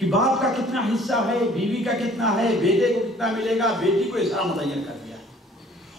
कि बाप का कितना हिस्सा है, बीवी का कितना है, बेटे को कितना मिलेगा, बेटी को इसरा मुतयन कर दिया।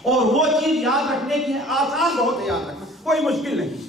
और वो चीज़ याद रखने की आसान बहुत है याद रखना। कोई मुश्किल नहीं।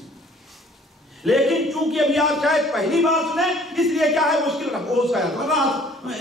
लेकिन चूँकि अभी आप शायद पहली बार सुने, इसलिए क्या है मुश्किल रखो उसका याद रखना।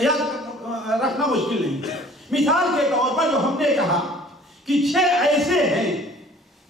याद रखना मुश्किल नहीं। मिसाल के तौर पर जो हमने कहा कि छह ऐसे हैं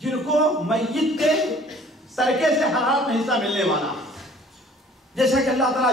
जिनको मैयत के सरके से हरात में हिस्सा मिलने वाला। जैसा कि अल्लाह ताला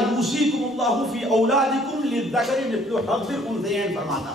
फ़ी औलादिकुम लिद्दकरी मिथलु हज़्ज़िल उनसयैन फरमाता।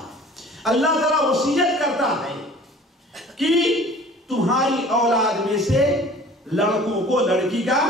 अल्लाह ताला वसीयत करता है कि तुम्हारी औलाद में से लड़कों को लड़की का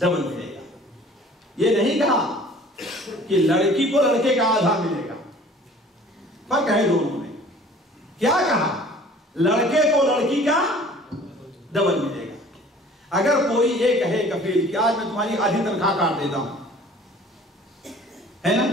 डबल मिलेगा। ये नहीं कहा कि लड़की को लड़के का आधा मिलेगा। पर कहे दोनों ने क्या कहा? लड़के को लड़की का डबल मिलेगा। अगर कोई ये कहे कफील कि आज मैं तुम्हारी आधी तनख्वाह काट देता हूँ, है ना?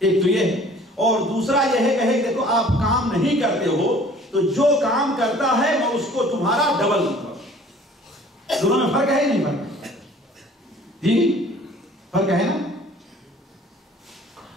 एक तो ये है। और दूसरा यह है, कहे देखो, आप काम नहीं करते हो तो जो काम करता है मैं उसको तुम्हारा डबल दोनों में फ़र्क है नहीं फ़र्क? जी? फ़र्क है ना?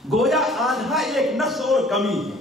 गोया आधा एक नस और कमी है।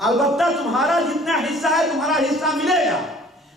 अलबत्ता तुम्हारा जितना हिस्सा है, तुम्हारा हिस्सा मिलेगा।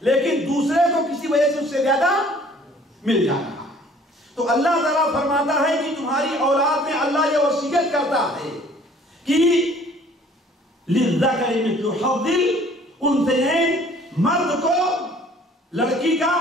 लेकिन दूसरे को किसी वजह से उससे ज़्यादा मिल जाएगा तो अल्लाह तला फरमाता है कि तुम्हारी औलाद में अल्लाह यह वसीयत करता है कि उनसे मर्द को लड़की का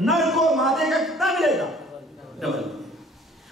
नर को मादे का कितना मिलेगा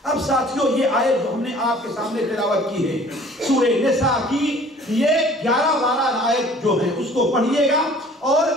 अब साथियों ये आयत जो हमने आपके सामने तिलावत की है सूर्य निसा की ये ग्यारह बारह आयत जो है उसको पढ़िएगा और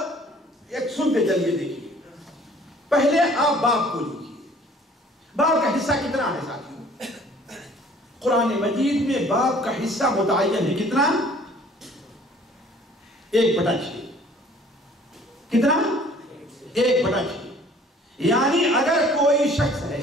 एक सुनते चलिए देखिए पहले आप बाप को लिखिए बाप का हिस्सा कितना है साथियों कुरान मजीद में बाप का हिस्सा मुतयन है कितना एक बटा छ। कितना? एक बटा छ। यानी अगर कोई शख्स है,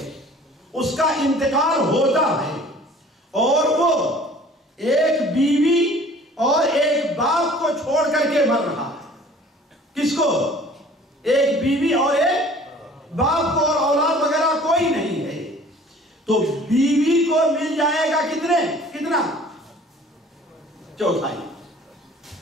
उसका इंतकाल होता है, और वो एक बीवी और एक बाप को छोड़ करके मर रहा है, किसको? एक बीवी और एक बाप को, और औलाद वगैरह कोई नहीं है तो बीवी को मिल जाएगा कितने? कितना? चौथाई।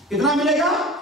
कितना मिलेगा?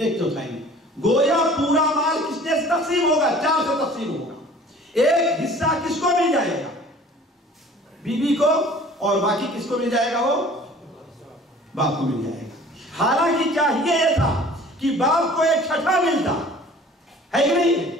एक चौथाई गोया पूरा माल किसने से तकसीम होगा? चार से तकसीम होगा। एक हिस्सा किसको मिल जाएगा? बीवी को, और बाकी किसको मिल जाएगा वो? बाप को मिल जाएगा। हालाँकि चाहिए यह था कि बाप को एक छठा मिलता। है कि नहीं?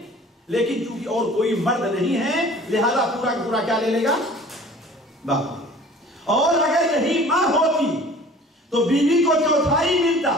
लेकिन चूँकि और कोई मर्द नहीं है, लिहाजा पूरा पूरा क्या ले लेगा? बाप और अगर यही माँ होती तो बीवी को चौथाई मिलता,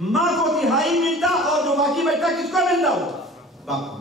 माँ को तिहाई मिलता और जो बाकी बचता किसको मिलता वो बाप को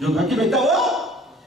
जो बाकी बचता वो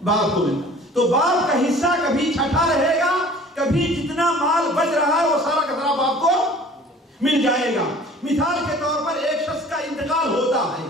बाप को मिलता। तो बाप का हिस्सा कभी छठा रहेगा, कभी जितना माल बच रहा है वो सारा का बाप को मिल जाएगा। मिसाल के तौर पर एक शख्स का इंतकाल होता है।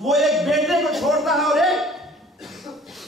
वो एक बेटे को छोड़ता है और एक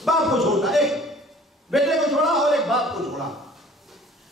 बाप को छोड़ता है। एक बेटे को छोड़ा और एक बाप को छोड़ा।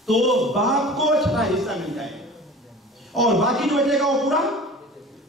तो बाप को छठा हिस्सा मिल जाएगा और बाकी जो बचेगा वो पूरा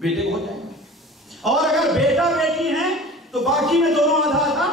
बेटे को हो जाएगा और अगर बेटा बेटी है तो बाकी में दोनों आधा आधा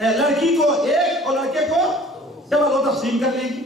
लड़की को एक और लड़के को डबल वो तकसीम कर लेंगे।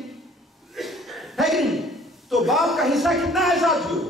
है कि नहीं? तो बाप का हिस्सा कितना है साथियों?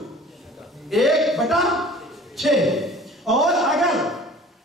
एक बटा छ और अगर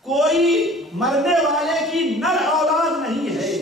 कोई मरने वाले की नर औलाद नहीं है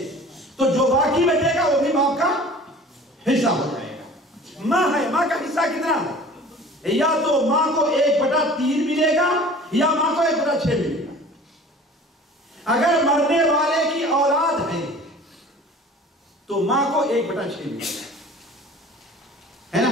तो जो बाकी बचेगा वो भी बाप का हिस्सा हो जाएगा। माँ है, माँ का हिस्सा कितना? है या तो माँ को एक बटा तीन मिलेगा, या माँ को एक बटा छह मिलेगा। अगर मरने वाले की औलाद है तो माँ को एक बटा छह मिलेगा। है ना?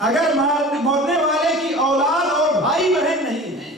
अगर मरने वाले की औलाद और भाई बहन नहीं है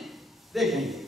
देखेंगे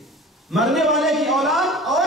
मरने वाले की औलाद और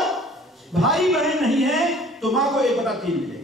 भाई बहन नहीं है तो माँ को एक बटा तीन मिलेगा।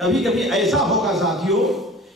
कभी कभी ऐसा होगा साथियों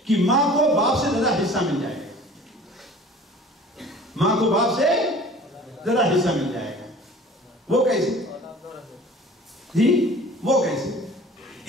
कि माँ को बाप से ज़्यादा हिस्सा मिल जाएगा। माँ को बाप से ज़्यादा हिस्सा मिल जाएगा। वो कैसे? जी वो कैसे?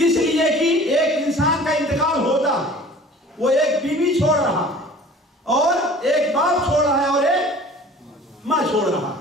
इसलिए कि एक इंसान का इंतकाल होता है वो एक बीवी छोड़ रहा है और एक बाप छोड़ रहा है और एक माँ छोड़ रहा है।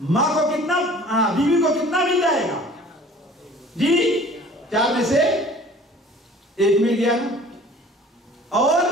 माँ को कितना हाँ, बीवी को कितना मिल जाएगा? जी चार में से एक मिल गया। और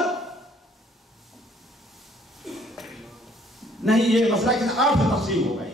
नहीं, ये मसला किस आठ तकसीम होगा ये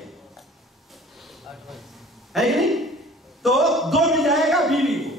है कि नहीं? तो दो मिल जाएगा बीवी को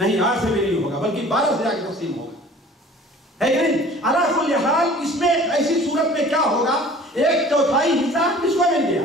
नहीं, आठ से भी नहीं होगा, बल्कि बारह से जाकर तकसीम होगा। है कि नहीं? अलाकुल हाल इसमें ऐसी सूरत में क्या होगा? एक चौथाई हिस्सा किसको मिल गया?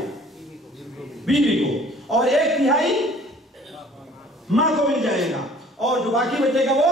बीवी को और एक तिहाई माँ को मिल जाएगा। और जो बाकी बचेगा वो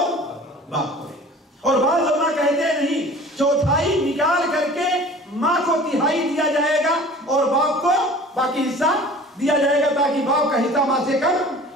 बाप को और बाद लोग कहते नहीं, चौथाई निकाल करके माँ को तिहाई दिया जाएगा और बाप को बाकी हिस्सा दिया जाएगा ताकि बाप का हिस्सा माँ से कम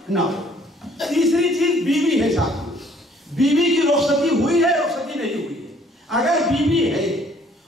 ना हो। तीसरी चीज़ बीवी है साथ बीवी की रुखसती हुई है रुखसती नहीं हुई है। अगर बीवी है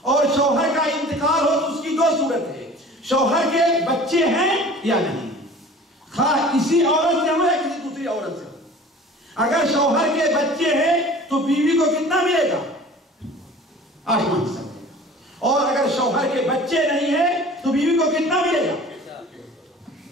और शौहर का इंतकाल हो तो उसकी दो सूरत है। शौहर के बच्चे हैं या नहीं? खा इसी औरत से हो किसी दूसरी औरत से अगर शौहर के बच्चे हैं तो बीवी को कितना मिलेगा? हिस्सा मिलेगा। और अगर शौहर के बच्चे नहीं है तो बीवी को कितना मिलेगा?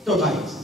हिस्सा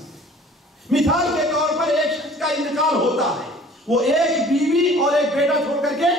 मिसाल के तौर पर एक शख्स का इंतकाल होता है। वो एक बीवी और एक बेटा छोड़ करके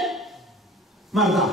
मरता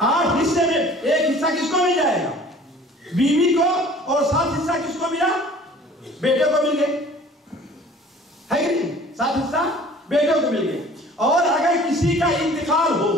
आठ हिस्से में एक हिस्सा किसको मिल जाएगा? बीवी को और सात हिस्सा किसको मिला? बेटे को मिल गए। है कि नहीं? सात हिस्सा बेटे को मिल गए। और अगर किसी का इंतकाल हो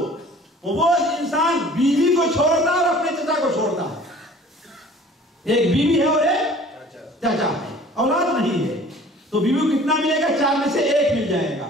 वो इंसान बीवी को छोड़ता और अपने चचा को छोड़ता है। एक बीवी है और एक चाचा। है। औलाद नहीं है। तो बीवी को कितना मिलेगा? चार में से एक मिल जाएगा।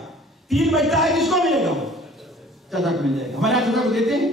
तीन बचता है किसको मिलेगा वो? चाचा को मिल जाएगा। हमारे यहाँ चाचा को देते हैं?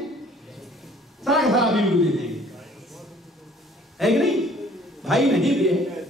सारा का सारा बीवी को दे देंगे है कि नहीं? भाई नहीं भी है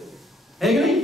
है कि नहीं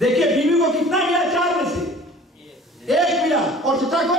देखिए बीवी को कितना मिला चार में से एक मिला और चचा को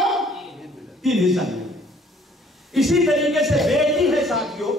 हिस्सा मिला इसी तरीके से बेटी है साथियों,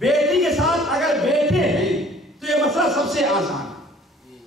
बेटी के साथ अगर बेटे हैं तो ये मसला सबसे आसान है।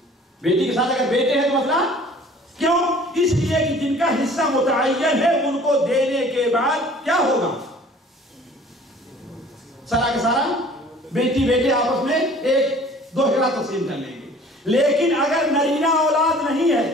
बेटी के साथ अगर बेटे हैं तो मसला क्यों? इसलिए कि जिनका हिस्सा मुतयन है, उनको देने के बाद क्या होगा? सारा का सारा बेटी बेटे आपस में एक, दो हिस्सा तस्लीम कर लेंगे। लेकिन अगर नरीना औलाद नहीं है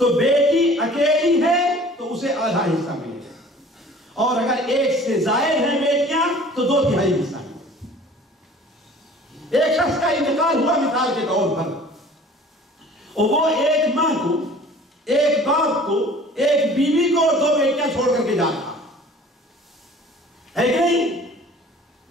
तो बेटी अकेली है तो उसे आधा हिस्सा मिलेगा। और अगर एक से जायद है बेटियाँ तो दो तिहाई हिस्सा एक शख्स का इंतकाल हुआ मिसाल के तौर पर। और वो एक माँ को, एक बाप को, एक बीवी को और दो बेटियाँ छोड़ करके जाता है कि नहीं?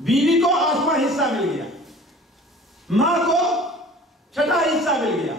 बीवी को आठवां हिस्सा मिल गया। माँ को छठा हिस्सा मिल गया।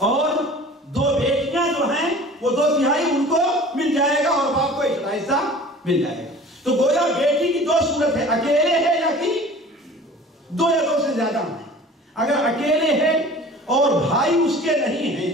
और दो जो हैं वो दो तिहाई उनको मिल जाएगा और बाप को छठा हिस्सा मिल जाएगा। तो गोया बेटी की दो सूरत है, अकेले है या कि दो या दो से ज़्यादा है अगर अकेले है और भाई उसके नहीं है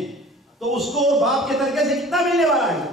तो उसको बाप के तरीके से कितना मिलने वाला है?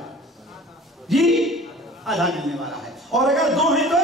जी, आधा मिलने वाला है। और अगर दो हैं तो?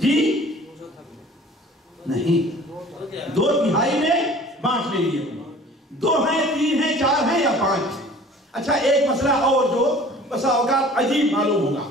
जी, नहीं। दो तिहाई में दो हैं, तीन हैं, चार हैं या पाँच? अच्छा एक मसला और जो बसा अवकात अजीब मालूम होगा।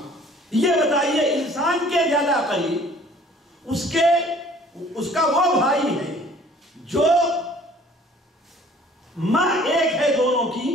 ये बताइए, इंसान के ज़्यादा करीब, उसके, उसका वो भाई है, जो माँ एक है दोनों की,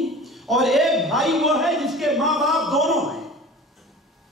और एक भाई वो है जिसके माँ बाप दोनों हैं।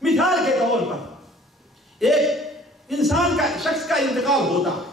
मिसाल के तौर पर, एक इंसान का, शख्स का इंतकाल होता है,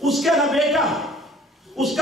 उसके ना बेटा है, उसका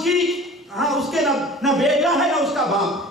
उसकी हाँ उसके ना ना बेटा है, ना उसका बाप।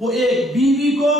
वो एक बीवी को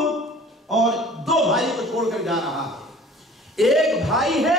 और दो भाई को छोड़कर जा रहा है। एक भाई है,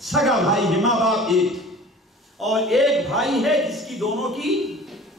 सगा भाई है माँ बाप एक। और एक भाई है जिसकी दोनों की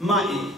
माँ एक।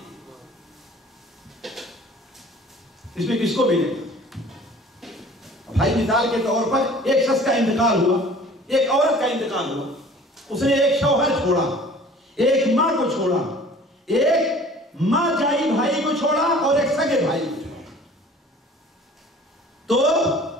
इसमें किसको मिलेगा भाई मिसाल के तौर पर एक शख्स का इंतकाल हुआ, एक औरत का इंतकाल हुआ। उसने एक शौहर छोड़ा। एक माँ को छोड़ा। एक माँ जाई भाई को छोड़ा और एक सगे भाई को छोड़ा। तो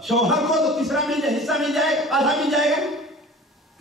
शोहर को तो तीसरा मिल जाए, हिस्सा मिल जाएगा आधा मिल जाएगा।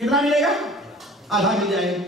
कितना मिलेगा? आधा मिल जाएगा।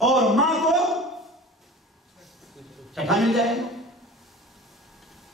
और माँ को छठा मिल जाएगा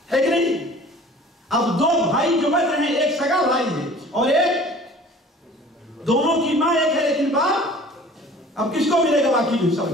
है कि नहीं? अब दो भाई जो बच रहे हैं, एक सगा भाई है और एक दोनों की माँ एक है, लेकिन बाप अब किसको मिलेगा बाकी जो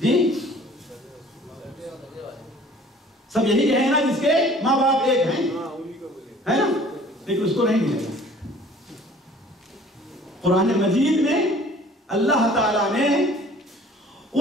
जी? सब यही कहे ना जिसके माँ बाप एक हैं। है ना? लेकिन उसको नहीं मिलेगा। कुरान मजीद में अल्लाह ताला ने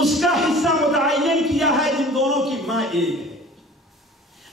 उसका हिस्सा मुतयन किया है जिन दोनों की माँ एक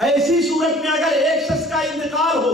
है। ऐसी सूरत में अगर एक शख्स का इंतकाल हो,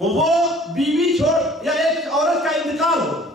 वो बीवी छोड़ या एक औरत का इंतकाल हो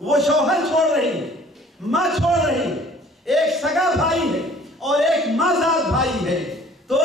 वो शोहर छोड़ रही है, माँ छोड़ रही है, एक सगा भाई है और एक माजाद भाई है। तो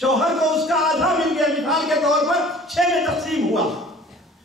शोहर को उसका आधा मिल गया, मिसाल के तौर पर छह में तकसीम हुआ।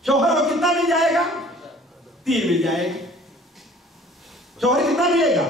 शोहर को कितना मिल जाएगा? तीन मिल जाएगा। शौहर कितना मिलेगा?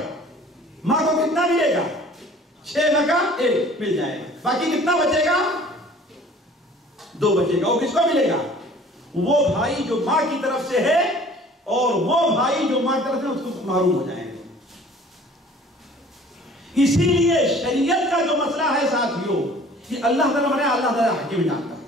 माँ को कितना मिलेगा? छह में का एक मिल जाएगा। बाकी कितना बचेगा? दो बचेगा। वो किसको मिलेगा? वो भाई जो माँ की तरफ़ से है और वो भाई जो माँ की तरफ़ से उसको मारूम हो जाएँगे। इसीलिए शरीयत का जो मसला है, साथियों, कि अल्लाह ताला मने अल्लाह ताला हकीम जानता है।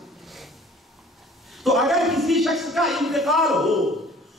तो अगर किसी शख्स का इंतकाल हो,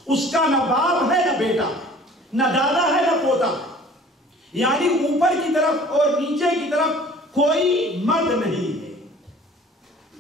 उसका ना बाप है, ना बेटा, ना दादा है, ना पोता, यानी ऊपर की तरफ़ और नीचे की तरफ़ कोई मर्द नहीं है।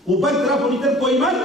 ऊपर की तरफ़ और नीचे कोई मर्द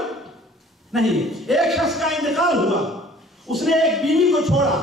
नहीं है। एक शख्स का इंतकाल हुआ उसने एक बीवी को छोड़ा,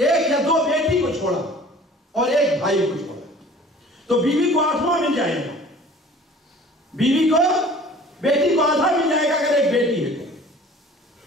एक या दो बेटी को छोड़ा और एक भाई को छोड़ा। तो बीवी को आठवां मिल जाएगा। बीवी को, बेटी को आधा मिल जाएगा अगर एक बेटी है। तो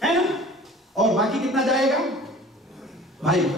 है ना? और बाकी कितना जाएगा? भाई को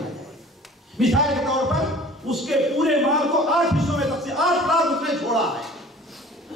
मिसाल के तौर पर उसके पूरे माल को आठ हिस्सों में तक से आठ लाख उसने छोड़ा है।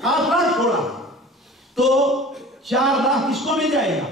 आठ लाख छोड़ा तो चार लाख किसको मिल जाएगा?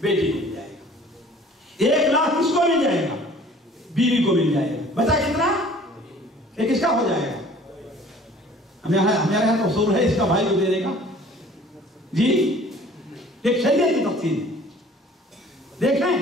बेटी को। एक लाख किसको मिल जाएगा? बीवी को मिल जाएगा। बचा कितना? ये किसका हो जाएगा। हमें हमारे यहाँ तो है इसका भाई को दे देगा जी? एक शरीयत की तफसील देख रहे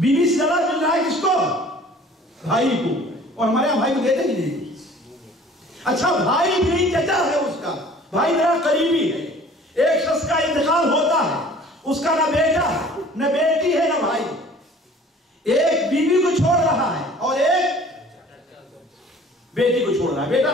बीवी से ज़्यादा मिल रहा है किसको? भाई को। और हमारे यहाँ भाई को देते ही नहीं। अच्छा भाई भी चचा है उसका। भाई मेरा करीबी है। एक शख्स का इंतकाल होता है। उसका ना बेटा है न बेटी है, ना भाई। एक बीवी को छोड़ रहा है और एक बेटी को छोड़ रहा है। बेटा,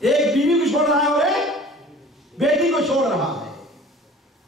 एक बीवी को छोड़ रहा है और एक बेटी को छोड़ रहा है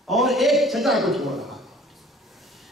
और एक चचा को छोड़ रहा है।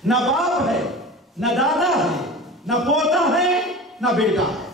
न बाप है, न दादा है, न पोता है, ना बेटा है।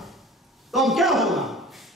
तो अब क्या होगा?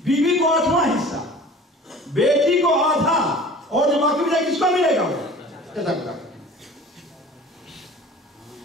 बीवी को आठवां हिस्सा, बेटी को आधा और जो बाकी बचा किसको मिलेगा? चचा को।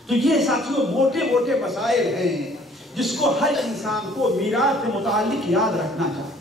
तो ये साथियों मोटे मोटे मसाइल हैं जिसको हर इंसान को मीरात से मुतालिक याद रखना चाहिए।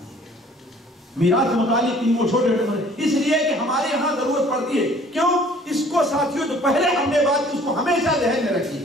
मीरात से मुतालिक वो छोटे छोटे इसलिए कि हमारे यहाँ ज़रूरत पड़ती है। क्यों? इसको साथियों, जो पहले हमने बात की, उसको हमेशा ध्यान में रखिए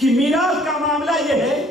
कि मीरात का मामला यह है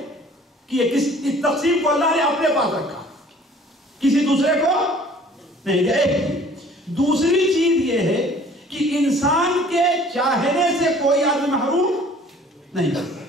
कि ये किस, इस तकसीम को अल्लाह ने अपने पास रखा। किसी दूसरे को नहीं, एक। दूसरी चीज़ ये है कि इंसान के चाहने से कोई आदमी महरूम नहीं होता।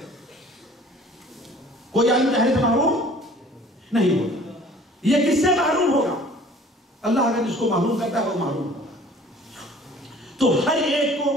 कोई आदमी चाहने से महरूम नहीं होता। यह किससे महरूम होगा? अल्लाह अगर जिसको महरूम करता है, वो महरूम होगा। तो हर एक को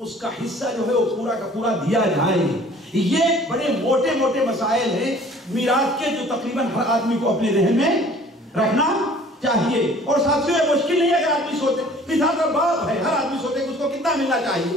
उसका हिस्सा जो है, वो पूरा का पूरा दिया जाए। ये बड़े मोटे मोटे मसाइल हैं। मीरात के जो तकरीबन हर आदमी को अपने जहन में रखना चाहिए। और साथियों ये मुश्किल नहीं है, अगर आदमी सोचे, मिसाल का बाप है, हर आदमी सोचे कि उसको कितना मिलना चाहिए,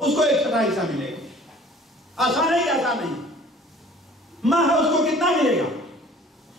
उसको एक छठा हिस्सा मिलेगा। आसान है कि आसान नहीं? माँ है, उसको कितना मिलेगा?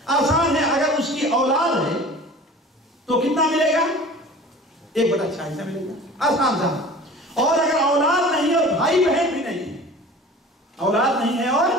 आसान है, अगर उसकी औलाद है तो कितना मिलेगा? एक बटा छह हिस्सा मिलेगा। आसान था। और अगर औलाद नहीं और भाई बहन भी नहीं है, औलाद नहीं है और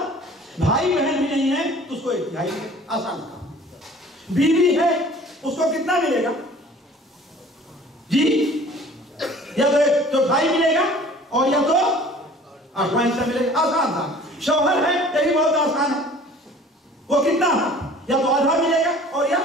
भाई बहन भी नहीं है तो उसको एक तिहाई आसान था। बीवी है उसको कितना मिलेगा? जी? या तो एक चौथाई मिलेगा और या तो आठवां हिस्सा मिलेगा। आसान था। शौहर है, यही बहुत आसान है। वो कितना है या तो आधा मिलेगा और या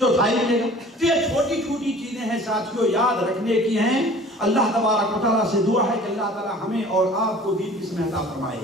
तो थाई मिलेगा। तो ये छोटी छोटी चीज़ें हैं, साथियों, याद रखने की हैं। अल्लाह तबारक व तआला से दुआ है कि अल्लाह ताला हमें और आपको दीन की समझता फरमाए।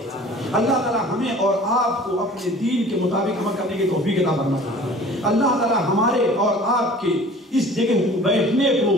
अल्लाह ताला हमें और आपको अपने दीन के मुताबिक अमल करने की तौफीक अता फरमाए। अल्लाह ताला हमारे और आपके इस जगह बैठने को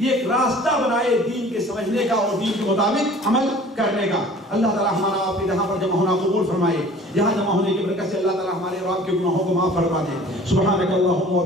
एक रास्ता बनाए दीन के समझने का और दीन के मुताबिक अमल करने का। अल्लाह ताला हमारा आपके यहाँ पर जमा होना कबूल फरमाए। यहाँ जमा होने की बरकत से अल्लाह ताला हमारे और आपके गुनाहों को माफ़ फरमा दे। सुबह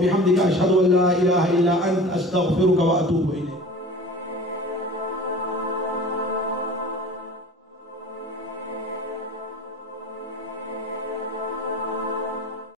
बिहम्दिका अशहदु अल्ला इलाहा इल्ला अंत, अस्तगफिरुका व